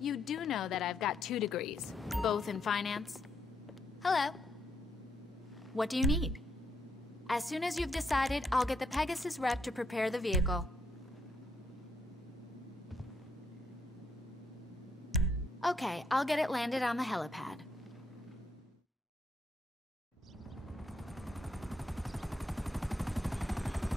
You do know that I've got two degrees, both in finance? Hello. What do you need? As soon as you've decided, I'll get the Pegasus rep to prepare the vehicle. Okay, I'll get it landed on the helipad.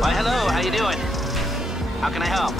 Why, hello, how you doing? How can I help?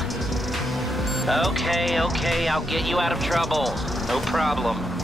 Okay, okay, I'll get you out of trouble. No problem.